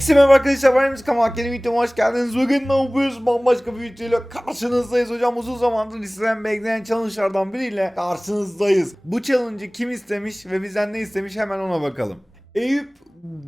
Herkese merhaba arkadaşlar ben Emre Kamal yeni videoma hoş geldiniz. Bugün ne yapıyoruz? Bambaşka bir videoyla karşınızdayız hocam. Uzun zamandır istenen bekleyen challenge'lardan biriyle karşınızdayız. Bu challenge'ı kim istemiş ve bizden ne istemiş hemen ona bakalım. Eyüp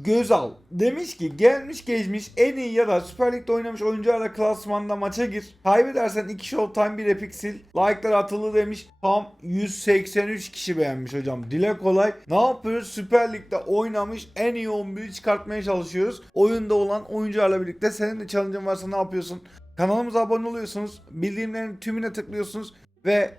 Gözal demiş ki gelmiş geçmiş en iyi ya da Süper Lig'de oynamış oyuncularla klasmanda maça gir. Kaybedersen 2 showtime bir epic sil. Like'lar atılı demiş. Tam 183 kişi beğenmiş hocam. Dile kolay. Ne yapıyoruz? Süper Lig'de oynamış en iyi 11'i çıkartmaya çalışıyoruz. Oyunda olan oyuncularla birlikte senin de challenge'ın varsa ne yapıyorsun? Kanalımıza abone oluyorsunuz. Bildirimlerin tümüne tıklıyorsunuz. Ve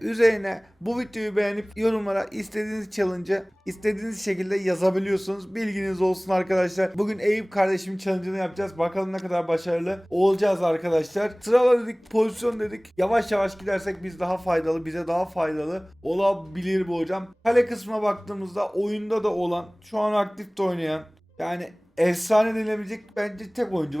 üzerine bu videoyu beğenip yorumlara istediğiniz challenge'ı istediğiniz şekilde yazabiliyorsunuz. Bilginiz olsun arkadaşlar. Bugün Eyüp kardeşimin challenge'ını yapacağız. Bakalım ne kadar başarılı olacağız arkadaşlar. Sırala dedik, pozisyon dedik. Yavaş yavaş gidersek biz daha faydalı, bize daha faydalı olabilir bu hocam. Kale kısmına baktığımızda oyunda da olan, şu an aktifte oynayan yani efsane denilebilecek bence tek oyuncu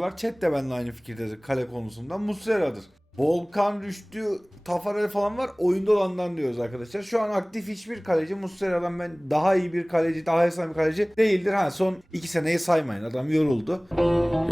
var. Chat de benimle aynı fikirdedir kale konusunda. Muslera'dır. Volkan Rüştü, Tafarel falan var. Oyunda olandan diyoruz arkadaşlar. Şu an aktif hiçbir kaleci Muslera'dan ben daha iyi bir kaleci, daha efsane bir kaleci değildir. Ha son iki seneyi saymayın. Adam yoruldu.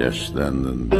Yaşlandın.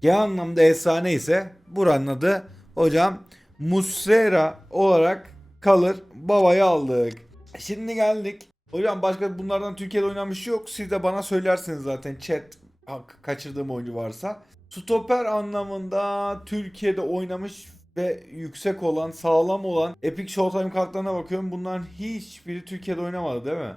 Genel anlamda efsane ise buranın adı hocam Muslera olarak kalır. Babayı aldık. Şimdi geldik. Hocam başka bunlardan Türkiye'de oynamış yok. Siz de bana söylersiniz zaten chat ha- kaçırdığım oyuncu varsa. Stoper anlamında Türkiye'de oynamış ve yüksek olan, sağlam olan Epic Showtime kartlarına bakıyorum. Bunların hiçbiri Türkiye'de oynamadı değil mi?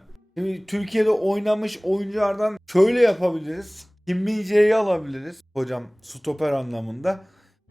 Şimdi Türkiye'de oynamış oyunculardan şöyle yapabiliriz. Kim Min-jae'yi alabiliriz hocam stoper anlamında.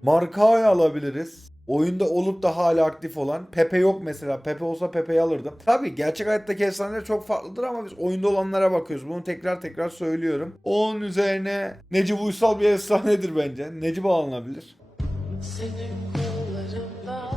Markao'yu alabiliriz. Oyunda olup da hala aktif olan. Pepe yok mesela. Pepe olsa Pepe'yi alırdım. Tabi gerçek hayattaki efsaneler çok farklıdır ama biz oyunda olanlara bakıyoruz. Bunu tekrar tekrar söylüyorum. Onun üzerine Necip Uysal bir efsanedir bence. Necip alınabilir. Senin kollarında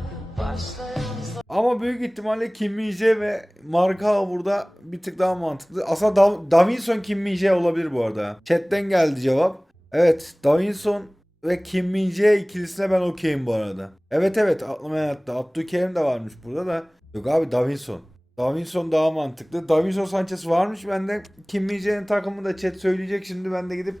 başlayan Ama büyük ihtimalle Kim Min-jae ve Marka burada bir tık daha mantıklı. Aslında Da- Davinson Kim Min-jae olabilir bu arada. Chat'ten geldi cevap. Evet Davinson ve Kim Min-jae ikilisine ben okeyim bu arada. Evet evet aklıma yattı. Abdülkerim de varmış burada da. Yok abi Davinson. Davinson daha mantıklı. Davinson Sanchez varmış bende. Kim Min-jae'nin takımı da chat söyleyecek. Şimdi ben de gidip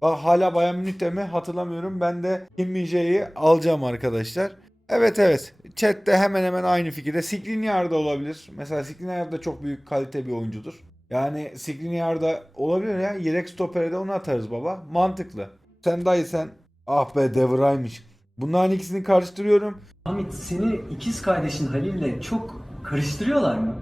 hala Bayern Münih'te mi hatırlamıyorum. Ben de Kim Min-jae'yi alacağım arkadaşlar. Evet evet. Chat'te hemen hemen aynı fikirde. Skriniar da olabilir. Mesela Skriniar da çok büyük kalite bir oyuncudur. Yani Skriniar da olabilir ya. Yedek stopere de onu atarız baba. Mantıklı. Sen dayı sen. Ah be Devray'mış. Bunların ikisini karıştırıyorum. Hamit seni ikiz kardeşin Halil'le çok karıştırıyorlar mı?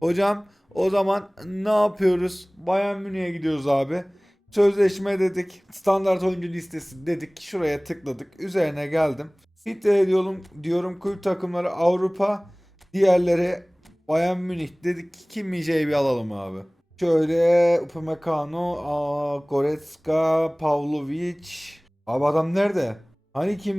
Hocam o zaman ne yapıyoruz? Bayern Münih'e gidiyoruz abi. Sözleşme dedik. Standart oyuncu listesi dedik. Şuraya tıkladık. Üzerine geldim. Filtre diyorum, diyorum kulüp takımları Avrupa. Diğerleri Bayern Münih dedik. Kim bir alalım abi. Şöyle Upamecano, Goretzka, Pavlovic. Abi adam nerede? Hani Kim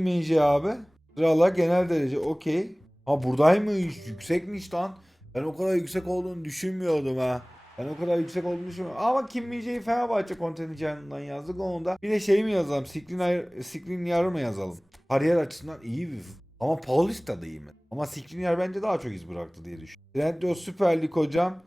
Min-jae abi? Sırala genel derece okey. Ha buradaymış. Yüksekmiş lan. Ben o kadar yüksek olduğunu düşünmüyordum ha. Ben o kadar yüksek olduğunu düşünmüyorum. Ama Kim Min-jae'yi Fenerbahçe kontenjanından yazdık onu da. Bir de şey mi yazalım? Skriniar, Skriniar'ı mı yazalım? Kariyer açısından iyi bir... Ama Paulista da iyi mi? Ama Skriniar bence daha çok iz bıraktı diye düşünüyorum. Trendyol Süper Lig hocam.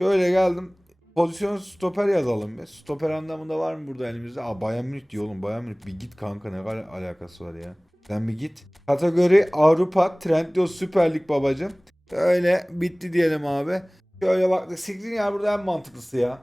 Şöyle geldim. Pozisyon stoper yazalım be. Stoper anlamında var mı burada elimizde? Aa Bayern Münih diyor oğlum. Bayern Münih bir git kanka ne kadar alakası var ya. Sen bir git. Kategori Avrupa Trendyol Süper Lig babacım. Öyle bitti diyelim abi. Şöyle bak Skriniar burada en mantıklısı ya.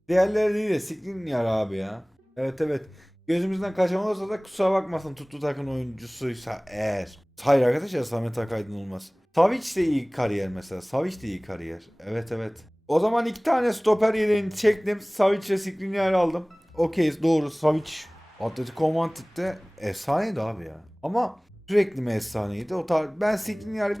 Diğerleri değil de Skriniar abi ya. Evet evet. Gözümüzden kaçan da kusura bakmasın tuttu takım oyuncusuysa eğer. Hayır arkadaşlar Samet Akaydın olmaz. Savic de iyi kariyer mesela. Savic de iyi kariyer. Evet evet. O zaman iki tane stoper yedeğini çektim. Savic ve Skriniar aldım. Okey doğru Savic. Atletico Madrid'de efsaneydi abi ya. Ama sürekli mi efsaneydi? O tar ben Skriniar'ı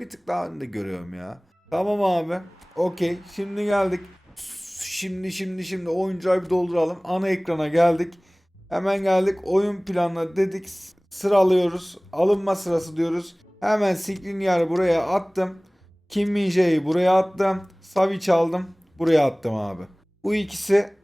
bir tık daha önde görüyorum ya. Tamam abi. Okey. Şimdi geldik. Şimdi şimdi şimdi oyuncuları bir dolduralım. Ana ekrana geldik. Hemen geldik. Oyun planına dedik. Sıralıyoruz. Alınma sırası diyoruz. Hemen Skriniar'ı buraya attım. Kim Min-jae'yi buraya attım. Savic aldım. Buraya attım abi. Bu ikisi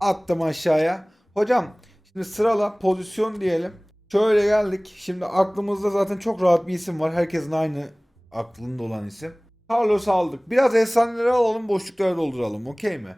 attım aşağıya. Hocam şimdi sırala pozisyon diyelim. Şöyle geldik. Şimdi aklımızda zaten çok rahat bir isim var. Herkesin aynı aklında olan isim. Carlos'u aldık. Biraz efsaneleri alalım boşlukları dolduralım. Okey mi?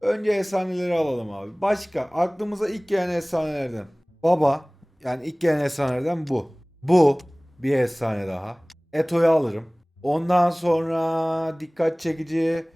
Önce efsaneleri alalım abi. Başka aklımıza ilk gelen efsanelerden. Baba yani ilk gelen efsanelerden bu. Bu bir efsane daha. Eto'yu alırım. Ondan sonra dikkat çekici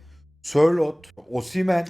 Sörlot, Osimen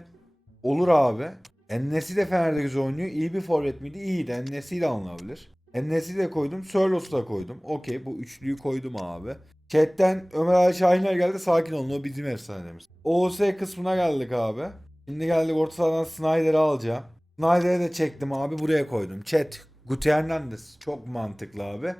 olur abi. Ennesi de Fener'de güzel oynuyor. İyi bir forvet miydi? İyiydi. Ennesi de alınabilir. Ennesi de koydum. Sörlot'u da koydum. Okey bu üçlüyü koydum abi. Chat'ten Ömer Ali Şahinler geldi. Sakin olun o bizim efsanemiz. OOS kısmına geldik abi. Şimdi geldik orta sahadan Snyder'ı alacağım. Snyder'ı da çektim abi buraya koydum. Chat. Guti Hernandez. Çok mantıklı abi.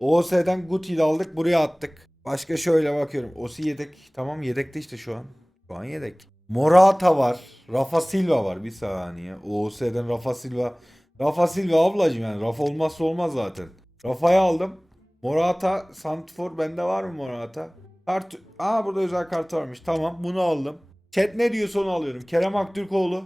OOS'den Guti'yi aldık buraya attık. Başka şöyle bakıyorum. Osi yedek. Tamam yedekte işte şu an. Şu an yedek. Morata var. Rafa Silva var. Bir saniye. OOS'den Rafa Silva. Rafa Silva ablacım yani. Rafa olmazsa olmaz zaten. Rafa'yı aldım. Morata, Santfor bende var mı Morata? Kart Aa burada özel kart varmış. Tamam bunu aldım. Chat ne diyorsa onu alıyorum. Kerem Aktürkoğlu.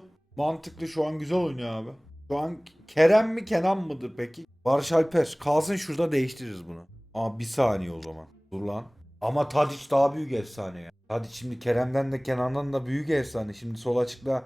Mantıklı şu an güzel oynuyor abi. Şu an Kerem mi Kenan mıdır peki? Barış Alper. Kalsın şurada değiştiririz bunu. Aa bir saniye o zaman. Dur lan. Ama Tadic daha büyük efsane ya. Tadic şimdi Kerem'den de Kenan'dan da büyük efsane. Şimdi sol açıkta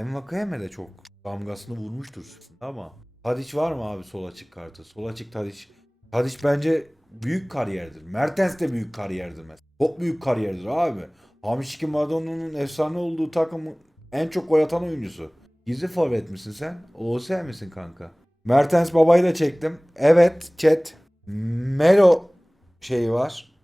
Envakayeme de çok damgasını vurmuştur ama Tadic var mı abi sol açık kartı? Sol açık Tadic. Tadic bence büyük kariyerdir. Mertens de büyük kariyerdir mesela. Çok büyük kariyerdir abi. Hamişki Madonna'nın efsane olduğu takımın en çok gol atan oyuncusu. Gizli forvet misin sen? OS misin kanka? Mertens babayı da çektim. Evet chat. Melo şeyi var.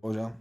Hocam.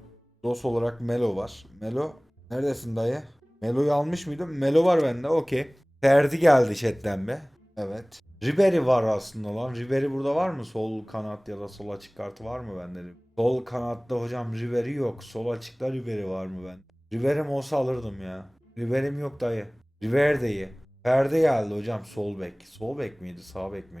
Dos olarak Melo var. Melo neredesin dayı? Melo'yu almış mıydım? Melo var bende okey. Ferdi geldi chatten be. Evet. Ribery var aslında lan. Ribery burada var mı? Sol kanat ya da sol açık kartı var mı bende? Sol kanatta hocam Ribery yok. Sol açıkta Ribery var mı ben? Ribery'm olsa alırdım ya. Ribery'm yok dayı. Ribery de iyi. Ferdi geldi hocam sol bek. Sol bek miydi sağ bek mi?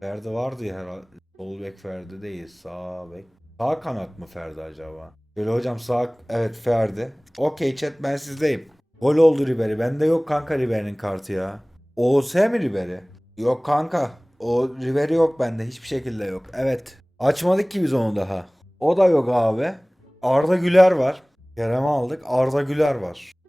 Ferdi vardı ya herhalde. Sol bek Ferdi değil sağ bek. Sağ kanat mı Ferdi acaba? Böyle hocam sağ evet Ferdi. Okey chat ben sizdeyim. Gol oldu Ribery. Bende yok kanka Ribery'nin kartı ya. OS mi Ribery? Yok kanka. O Ribery yok bende. Hiçbir şekilde yok. Evet. Açmadık ki biz onu daha. O da yok abi. Arda Güler var. Kerem'i aldık. Arda Güler var.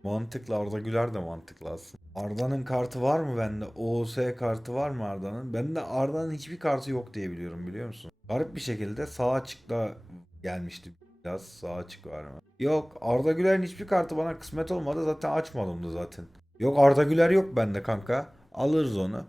Mantıklı Arda Güler de mantıklı aslında. Arda'nın kartı var mı bende? OS kartı var mı Arda'nın? Bende Arda'nın hiçbir kartı yok diye biliyorum biliyor musun? Garip bir şekilde sağ açıkta gelmişti biraz sağ açık var mı? Yok Arda Güler'in hiçbir kartı bana kısmet olmadı zaten açmadım da zaten. Yok Arda Güler yok bende kanka. Alırız onu.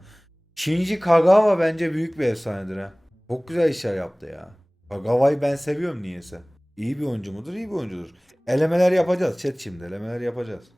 Shinji Kagawa bence büyük bir efsanedir ha. Çok güzel işler yaptı ya. Kagawa'yı ben seviyorum niyeyse. İyi bir oyuncu mudur? İyi bir oyuncudur. Elemeler yapacağız chat şimdi. Elemeler yapacağız.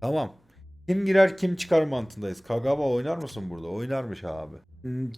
Tamam. Kim girer kim çıkar mantığındayız. Kagawa oynar mısın burada? Oynarmış abi. Hmm,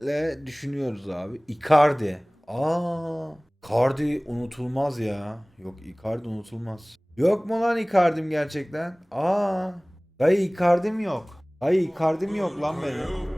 Chatle düşünüyoruz abi. Icardi. Aa, Icardi unutulmaz ya. Yok Icardi unutulmaz. Yok mu lan Icardi'm gerçekten? Aa, dayı Icardi'm yok. Dayı Icardi'm yok lan benim.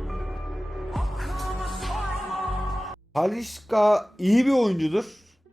Talisca iyi bir oyuncudur.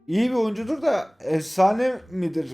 İyi bir oyuncudur da efsane midir?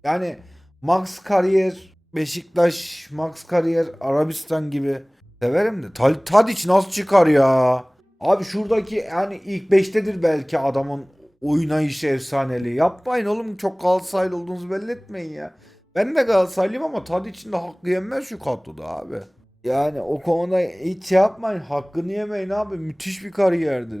Yani Max Kariyer, Beşiktaş, Max Kariyer, Arabistan gibi severim de. Tal Tadic nasıl çıkar ya? Abi şuradaki yani ilk 5'tedir belki adamın oynayışı efsaneli. Yapmayın oğlum çok Galatasaraylı olduğunuzu belli etmeyin ya. Ben de Galatasaraylıyım ama Tadic'in de hakkı yenmez şu kadroda abi. Yani o konuda hiç şey yapmayın. Hakkını yemeyin abi. Müthiş bir kariyerdir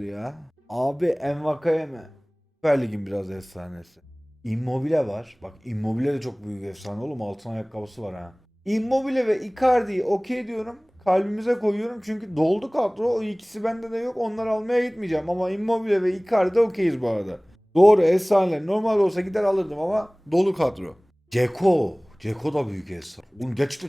ya. Abi Envakayeme. Süper Lig'in biraz efsanesi. Immobile var. Bak Immobile de çok büyük efsane oğlum. Altın ayakkabısı var ha. Immobile ve Icardi'yi okey diyorum. Kalbimize koyuyorum çünkü doldu kadro. O ikisi bende de yok. Onları almaya gitmeyeceğim. Ama Immobile ve Icardi okeyiz bu arada. Doğru efsaneler. Normal olsa gider alırdım ama dolu kadro. Ceko. Ceko da büyük efsane. Oğlum gerçekten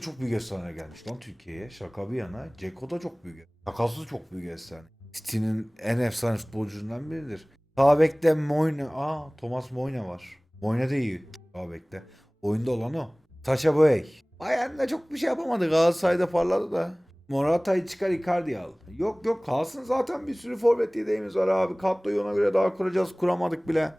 çok büyük efsane gelmiş lan Türkiye'ye. Şaka bir yana. Ceko da çok büyük. Şakası çok büyük efsane. City'nin en efsane futbolcularından biridir. Sağ bekte Moyne. Aa Thomas Moyne var. Moyne de iyi. Sağ bekte. Oyunda olan o. Sacha Boey. Bayern de çok bir şey yapamadı. Galatasaray'da parladı da. Morata'yı çıkar Icardi al. Yok yok kalsın zaten bir sürü forvet yedeğimiz var abi. Kadroyu ona göre daha kuracağız. Kuramadık bile.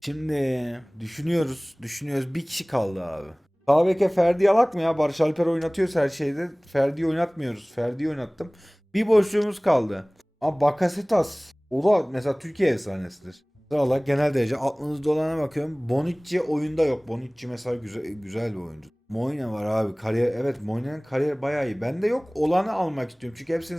Şimdi düşünüyoruz. Düşünüyoruz. Bir kişi kaldı abi. Sağ beke Ferdi alak mı ya? Barış Alper oynatıyoruz her şeyde. Ferdi'yi oynatmıyoruz. Ferdi'yi oynattım. Bir boşluğumuz kaldı. Ama Bakasetas. O da mesela Türkiye efsanesidir. Sırala genel derece aklınızda olana bakıyorum. Bonucci oyunda yok. Bonucci mesela güzel, güzel bir oyuncu. Moyne var abi. Kariyer evet Moyne'nin kariyer bayağı iyi. Bende yok. Olanı almak istiyorum. Çünkü hepsini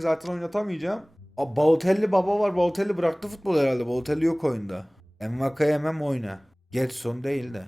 zaten oynatamayacağım. Aa, Balotelli baba var. Balotelli bıraktı futbol herhalde. Balotelli yok oyunda. Envakayeme Moyne. Getson değil de.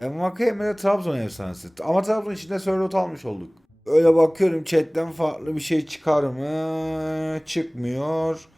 Envakayeme de Trabzon efsanesi. Ama Trabzon içinde Sörlot almış olduk. Öyle bakıyorum chatten farklı bir şey çıkar mı? Çıkmıyor.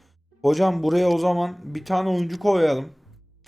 Hocam buraya o zaman bir tane oyuncu koyalım.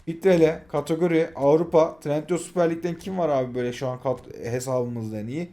Bitrele, kategori, Avrupa, Trendyol Süper Lig'den kim var abi böyle şu an kat- hesabımızda en iyi?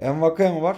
Envakaya var?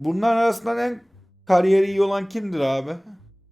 Bunların arasından en kariyeri iyi olan kimdir abi?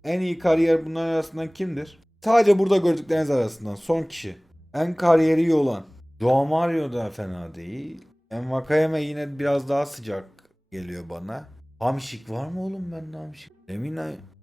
En iyi kariyer bunların arasından kimdir? Sadece burada gördükleriniz arasından son kişi. En kariyeri iyi olan. Joao Mario da fena değil. Envakayeme yine biraz daha sıcak geliyor bana. Hamşik var mı oğlum bende Hamşik? Emin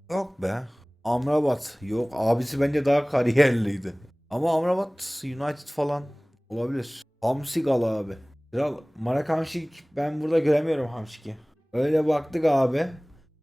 yok be. Amrabat yok. Abisi bence daha kariyerliydi. Ama Amrabat United falan olabilir. Hamsigal abi. Kral Marek Hamşik ben burada göremiyorum Hamşik'i. Öyle baktık abi.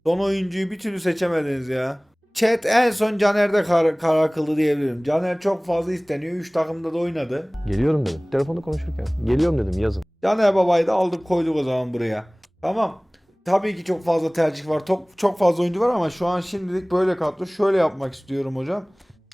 Son oyuncuyu bir türlü seçemediniz ya. Chat en son Caner'de kar, karar kıldı diyebilirim. Caner çok fazla isteniyor. 3 takımda da oynadı. Geliyorum dedim. Telefonda konuşurken. Geliyorum dedim yazın. Caner Baba'yı da aldık koyduk o zaman buraya. Tamam. Tabii ki çok fazla tercih var. Çok, çok fazla oyuncu var ama şu an şimdilik böyle kadro. Şöyle yapmak istiyorum hocam.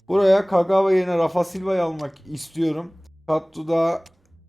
Buraya Kagawa yerine Rafa Silva'yı almak istiyorum. Kadroda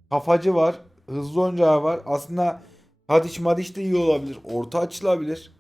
kafacı var. Hızlı oyuncağı var. Aslında Tadiç Madiç de iyi olabilir. Orta açılabilir.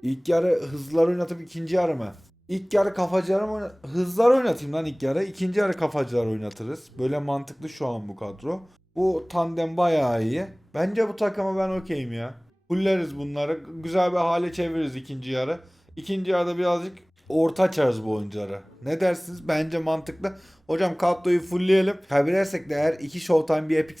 İlk yarı hızlılar oynatıp ikinci yarı mı? İlk yarı kafacılar mı? Hızlar oynatayım lan ilk yarı. İkinci yarı kafacılar oynatırız. Böyle mantıklı şu an bu kadro. Bu tandem bayağı iyi. Bence bu takıma ben okeyim ya. Fulleriz bunları. Güzel bir hale çeviririz ikinci yarı. İkinci yarıda birazcık orta açarız bu oyunculara. Ne dersiniz? Bence mantıklı. Hocam kadroyu fullleyelim. Kaybedersek de eğer iki Showtime bir epic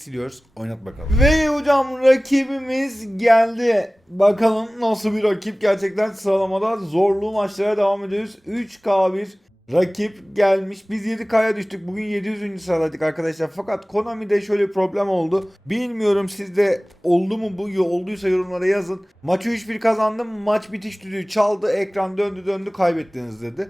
siliyoruz. Oynat bakalım. Ve hocam rakibimiz geldi. Bakalım nasıl bir rakip gerçekten sıralamada zorlu maçlara devam ediyoruz. 3K1 rakip gelmiş. Biz 7K'ya düştük. Bugün 700. sıradaydık arkadaşlar. Fakat Konami'de şöyle bir problem oldu. Bilmiyorum sizde oldu mu bu? Olduysa yorumlara yazın. Maçı 3-1 kazandım. Maç bitiş düdüğü çaldı. Ekran döndü döndü kaybettiniz dedi.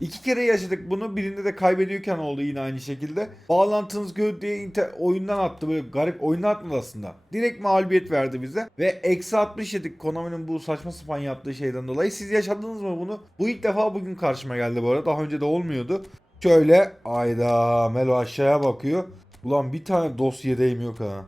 İki kere yaşadık bunu. Birinde de kaybediyorken oldu yine aynı şekilde. Bağlantınız kötü diye oyundan attı. Böyle garip oyundan atmadı aslında. Direkt mağlubiyet verdi bize. Ve eksi 60 yedik Konami'nin bu saçma sapan yaptığı şeyden dolayı. Siz yaşadınız mı bunu? Bu ilk defa bugün karşıma geldi bu arada. Daha önce de olmuyordu. Şöyle ayda Melo aşağıya bakıyor. Ulan bir tane dost yedeğim yok ha.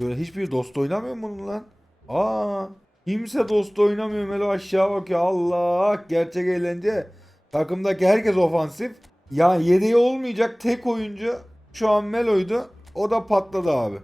Böyle hiçbir dost oynamıyor mu bunun lan? Aa, kimse dost oynamıyor Melo aşağı bakıyor. Allah gerçek eğlence. Takımdaki herkes ofansif. Ya yedeği olmayacak tek oyuncu şu an Melo'ydu. O da patladı abi.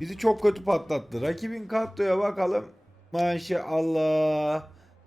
Bizi çok kötü patlattı. Rakibin kadroya bakalım. Maşallah.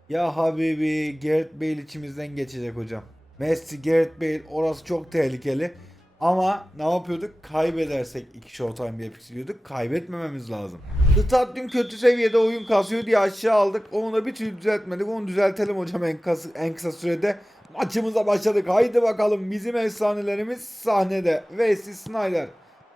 Ya Habibi, Gareth Bale içimizden geçecek hocam. Messi, Gareth Bale orası çok tehlikeli. Ama ne yapıyorduk? Kaybedersek iki Showtime bir epic siliyorduk. Kaybetmememiz lazım. Stadyum kötü seviyede oyun kasıyor diye aşağı aldık. Onu da bir türlü düzeltmedik. Onu düzeltelim hocam en kısa, en kısa sürede. Maçımıza başladık. Haydi bakalım bizim efsanelerimiz sahnede. Wesley Snyder.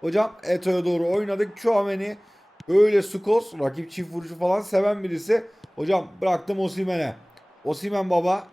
Hocam Eto'ya doğru oynadık. Chouameni öyle skos, rakip çift vuruşu falan seven birisi. Hocam bıraktım Osimhen'e. Osimhen baba.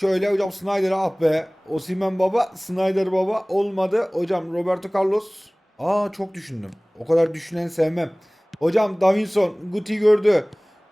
Şöyle hocam Snyder'a ah be. Osimhen baba, Snyder baba olmadı. Hocam Roberto Carlos. Aa çok düşündüm. O kadar düşüneni sevmem. Hocam Davinson Guti gördü.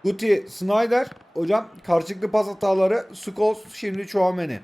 Guti Snyder. Hocam karşılıklı pas hataları. Scholes şimdi Chouameni.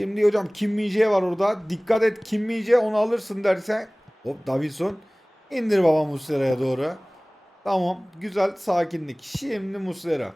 Şimdi hocam Kim Min-jae var orada. Dikkat et Kim Min-jae onu alırsın derse. Hop Davinson. İndir baba Muslera'ya doğru. Tamam. Güzel sakinlik. Şimdi Muslera.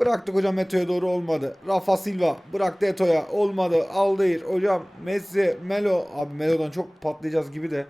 Bıraktık hocam Eto'ya doğru olmadı. Rafa Silva bıraktı Eto'ya olmadı. Aldıir hocam Messi, Melo. Abi Melo'dan çok patlayacağız gibi de.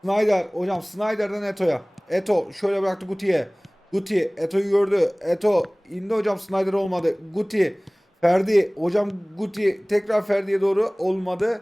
Snyder hocam Snyder'dan Eto'ya. Eto şöyle bıraktı Guti'ye. Guti Eto'yu gördü. Eto indi hocam Snyder olmadı. Guti Ferdi hocam Guti tekrar Ferdi'ye doğru olmadı.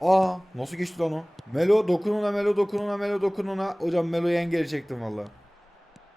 Aa nasıl geçti lan o? Melo dokununa Melo dokununa Melo dokununa. Hocam Melo'yu en geri çektim valla.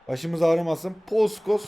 Başımız ağrımasın. Poskos.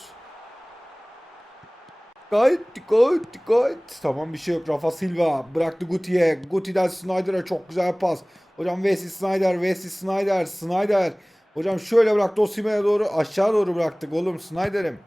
Dikkat dikkat dikkat. Tamam bir şey yok. Rafa Silva bıraktı Guti'ye. Guti'den Snyder'a çok güzel pas. Hocam Wesley Snyder, Wesley Snyder, Snyder. Hocam şöyle bıraktı Osimhen'e doğru aşağı doğru bıraktık oğlum Snyder'im.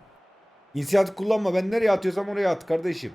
İnisiyatif kullanma. Ben nereye atıyorsam oraya at kardeşim.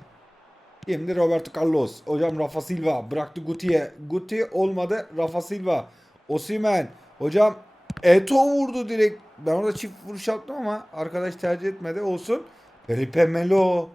Şimdi Roberto Carlos. Hocam Rafa Silva bıraktı Guti'ye. Guti olmadı. Rafa Silva. Osimhen. Hocam Eto vurdu direkt. Ben orada çift vuruş yaptım ama arkadaş tercih etmedi. Olsun. Felipe Melo.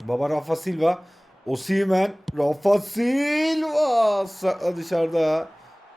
Baba Rafa Silva. Osimen. Rafa Silva. Sakla dışarıda.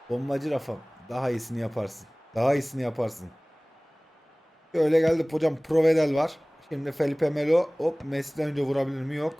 Bombacı Rafa. Daha iyisini yaparsın. Daha iyisini yaparsın. Şöyle geldi hocam Provedel var. Şimdi Felipe Melo. Hop Messi'den önce vurabilir mi? Yok.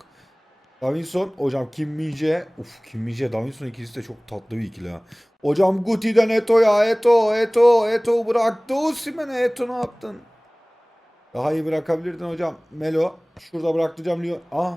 Davinson. Hocam Kim Minje. Uf Kim Minje. Davinson ikilisi de çok tatlı bir ikili ha. Hocam Guti'den Eto'ya. Eto. Eto. Eto bıraktı. Osimhen'e Eto ne yaptın? Daha iyi bırakabilirdin hocam. Melo. Şurada bıraktıracağım Lyon. Ah.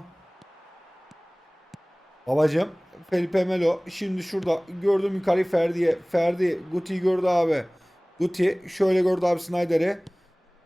Babacım. Felipe Melo. Şimdi şurada. Gördüm yukarıyı Ferdi'ye. Ferdi. Guti'yi gördü abi. Guti. Şöyle gördü abi Snyder'i.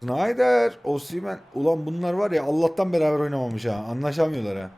Snyder. Osimhen. Ulan bunlar var ya Allah'tan beraber oynamamış ha. Anlaşamıyorlar ha.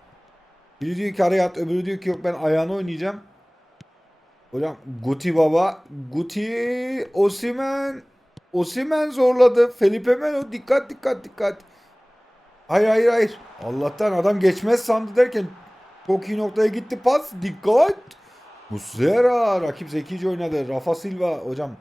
Biri diyor ki araya at. Öbürü diyor ki yok ben ayağını oynayacağım. Hocam Guti baba. Guti. Osimhen. Osimhen zorladı. Felipe Melo dikkat dikkat dikkat. Hayır hayır hayır. Allah'tan adam geçmez sandı derken çok iyi noktaya gitti pas. Dikkat. Muslera rakip zekice oynadı. Rafa Silva hocam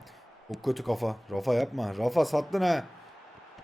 çok kötü kafa. Rafa yapma. Rafa sattın ha.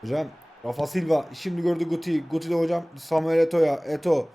Hocam Rafa Silva şimdi gördü Guti. Guti de hocam Samuel Eto'ya. Eto.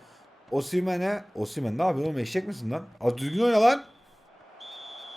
Osimhen'e. Osimhen ne yapıyorsun oğlum eşek misin lan? Az düzgün oyna lan.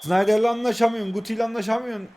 Snyder'le anlaşamıyorsun. Guti'yle anlaşamıyorsun.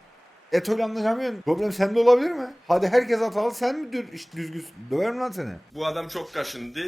Eto'yla anlaşamıyorsun. Problem sende olabilir mi? Hadi herkes hatalı sen mi dür işte düzgün? Döverim lan seni. Bu adam çok kaşındı.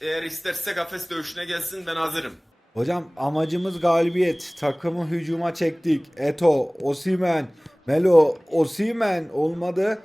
Eğer isterse kafes dövüşüne gelsin ben hazırım. Hocam amacımız galibiyet. Takımı hücuma çektik. Eto, Osimen, Melo, Osimen olmadı.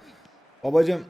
Babacım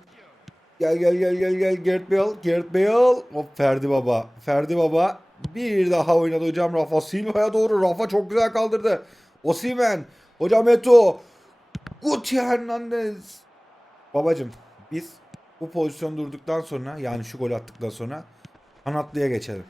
gel gel gel gel gel Gert Bale, Gert Bale. Hop Ferdi Baba. Ferdi Baba bir daha oynadı hocam Rafa Silva'ya doğru. Rafa çok güzel kaldırdı. Osimen, hocam Eto, Guti Hernandez. Babacım biz bu pozisyon durduktan sonra yani şu gol attıktan sonra kanatlıya geçelim.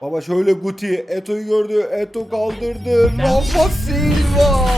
Baba şöyle Guti Eto'yu gördü. Eto kaldırdı. Rafa Silva.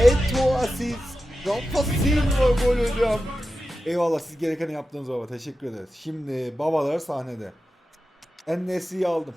Eto asist. Rafa Silva gol hocam. Eyvallah siz gerekeni yaptınız baba. Teşekkür ederiz. Şimdi babalar sahnede. Ennesi'yi aldım.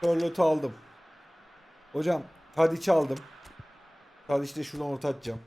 Sörlot'u aldım. Hocam Tadiç'i aldım. Tadiç'i de şuradan orta atacağım.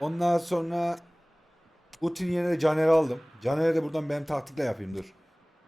Ondan sonra Guti'nin yerine Caner'i aldım. Caner'e de buradan ben taktikle yapayım dur.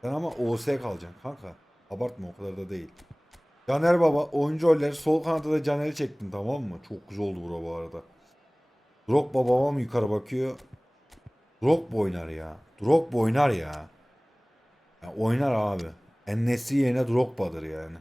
Sen ama OS kalacaksın kanka. Abartma o kadar da değil. Caner Baba oyuncu rolleri sol kanatta da Caner'i çektin tamam mı? Çok güzel oldu bura bu arada. Drogba babam yukarı bakıyor. Drogba oynar ya. Drogba oynar ya. ya oynar abi. Ennesi yerine Drogba'dır yani.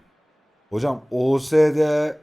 Hocam OS'de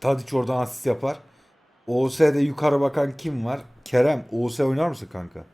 Tadiç oradan asist yapar. OS'de yukarı bakan kim var? Kerem. OS oynar mısın kanka?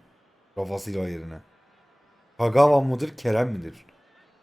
Rafa Silva yerine. Kagawa mıdır, Kerem midir?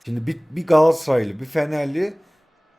Şimdi bir, bir Galatasaraylı, bir Fenerli,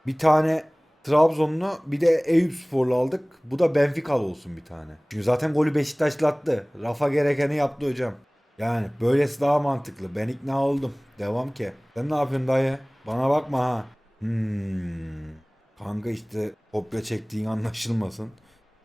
bir tane Trabzonlu, bir de Eyüp Sporlu aldık. Bu da Benfica'lı olsun bir tane. Çünkü zaten golü Beşiktaşlı attı. Rafa gerekeni yaptı hocam. Yani böylesi daha mantıklı. Ben ikna oldum. Devam ki. Sen ne yapıyorsun dayı? Bana bakma ha. Hmm. Kanka işte kopya çektiğin anlaşılmasın.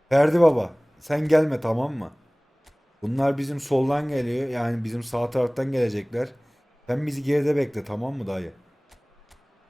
Ferdi baba sen gelme tamam mı? Bunlar bizim soldan geliyor. Yani bizim sağ taraftan gelecekler. Sen bizi geride bekle tamam mı dayı?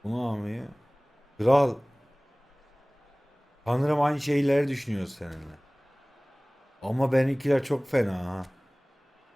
Bunu almayı. Kral. Sanırım aynı şeyleri düşünüyoruz seninle. Ama benimkiler çok fena ha.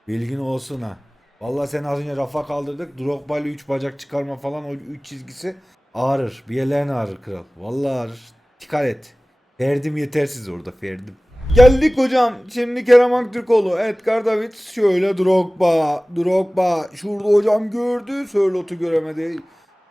Bilgin olsun ha. Vallahi sen az önce rafa kaldırdık. Drogba ile 3 bacak çıkarma falan o 3 çizgisi ağrır. Bir yerlerin ağrır kral. Vallahi ağrır. Dikkat et. Ferdim yetersiz orada Ferdim. Geldik hocam. Şimdi Kerem Aktürkoğlu, Edgar Davids, şöyle Drogba, Drogba. Şurada hocam gördü, Sörlot'u göremedi.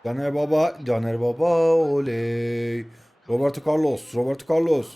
Caner Baba, Caner Baba, oley. Roberto Carlos, Roberto Carlos.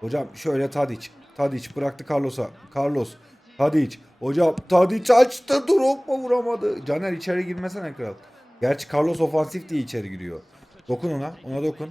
Hocam şöyle Tadic, Tadic bıraktı Carlos'a. Carlos, Tadic. Hocam Tadic açtı, Drogba vuramadı. Caner içeri girmesene kral. Gerçi Carlos ofansif diye içeri giriyor. Dokun ona, ona dokun.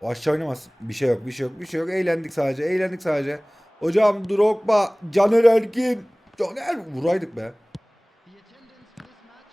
O aşağı oynamaz. Bir şey yok, bir şey yok, bir şey yok. Eğlendik sadece, eğlendik sadece. Hocam Drogba, Caner Erkin. Caner vuraydık be.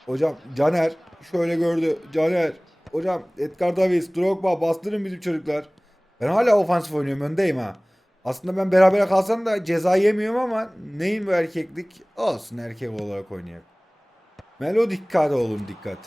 Hocam Caner şöyle gördü. Caner. Hocam Edgar Davis, Drogba bastırın bizim çocuklar. Ben hala ofansif oynuyorum öndeyim ha. Aslında ben berabere kalsam da ceza yemiyorum ama neyin bu erkeklik? Olsun erkek olarak oynayak. Melo dikkat oğlum dikkat.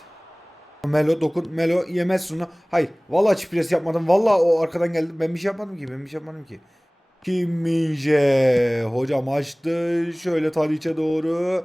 Melo dokun. Melo yemez şunu. Hayır. Vallahi çift yapmadım. Vallahi o arkadan geldi. Ben bir şey yapmadım ki. Ben bir şey yapmadım ki. Kim Min-jae. Hocam açtı. Şöyle Tadiç'e doğru.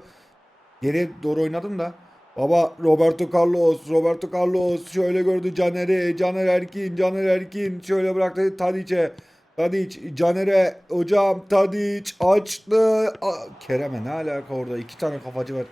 Geriye doğru oynadım da. Baba Roberto Carlos, Roberto Carlos şöyle gördü Caner'i, Caner Erkin, Caner Erkin şöyle bıraktı Tadiç'e. Tadiç, Caner'e, hocam Tadiç açtı. Kerem'e ne alaka orada? iki tane kafacı var.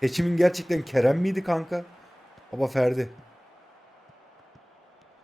Seçimin gerçekten Kerem miydi kanka? Baba Ferdi.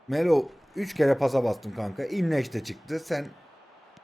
Melo 3 kere pasa bastım kanka. İmleç de çıktı. Sen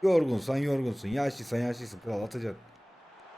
yorgunsan yorgunsun. Yaşlıysan yaşlısın. Kral atacaksın.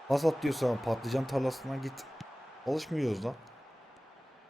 Pas at diyorsan patlıcan tarlasına git. Alışmıyoruz lan.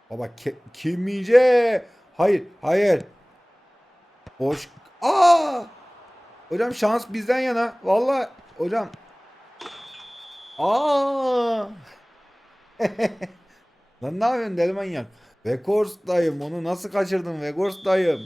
Baba ke- Kim Min-jae. Hayır, hayır. Boş. Aa! Hocam şans bizden yana. Vallahi hocam. Aa! Lan ne yapıyorsun deli manyak? Vekors dayım onu nasıl kaçırdın Vekors dayım?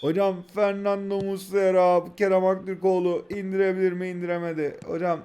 Hocam Fernando Muslera, Kerem Aktürkoğlu indirebilir mi indiremedi. Hocam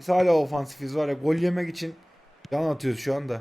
biz hala ofansifiz var ya gol yemek için can atıyoruz şu anda.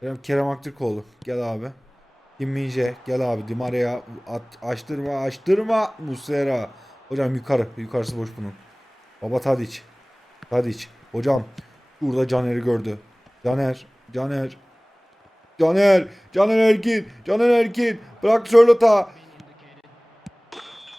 Kerem, Kerem Aktürkoğlu gel abi. Kim Min-jae gel abi Di Maria at, açtırma açtırma Muslera. Hocam yukarı yukarısı boş bunun. Baba Tadiç. Tadiç. Hocam burada Caner'i gördü. Caner. Caner. Caner. Caner Erkin. Caner Erkin. Bırak Sörlot'a.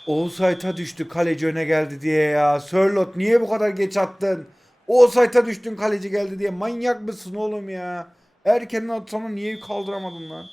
Offside'a düştü kaleci öne geldi diye ya. Sörlot niye bu kadar geç attın? Offside'a düştün kaleci geldi diye. Manyak mısın oğlum ya? Erkenin atsana niye kaldıramadın lan?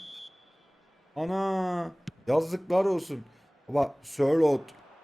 Ana. Yazıklar olsun. Baba Sörlot.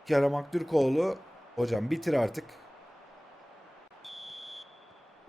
Kerem Aktürkoğlu. Hocam bitir artık.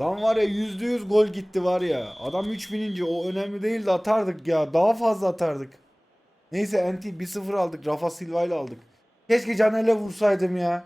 Lan var ya yüzde yüz gol gitti var ya. Adam 3000. o önemli değil de atardık ya. Daha fazla atardık. Neyse NT 1-0 aldık. Rafa Silva ile aldık. Keşke Caner'le vursaydım ya.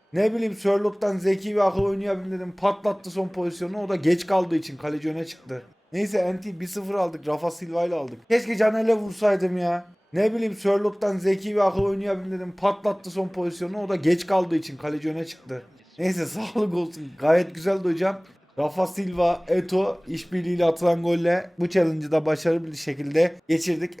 Ne bileyim Sörlot'tan zeki bir akıl oynayabilirim dedim. Patlattı son pozisyonu. O da geç kaldığı için kaleci öne çıktı. Neyse NT 1-0 aldık. Rafa Silva ile aldık. Keşke Caner'le vursaydım ya. Ne bileyim Sörlot'tan zeki bir akıl oynayabilirim dedim. Patlattı son pozisyonu. O da geç kaldığı için kaleci öne çıktı. Neyse sağlık olsun. Gayet güzeldi hocam. Rafa Silva, Eto işbirliğiyle atılan golle bu challenge'ı da başarılı bir şekilde geçirdik.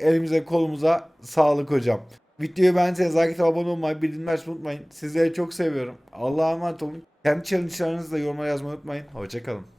Elimize kolumuza sağlık hocam. Videoyu beğendiyseniz like abone olmayı, bildirimleri unutmayın. Sizleri çok seviyorum. Allah'a emanet olun. Kendi challenge'larınızı da yorumlara yazmayı unutmayın. Hoşçakalın.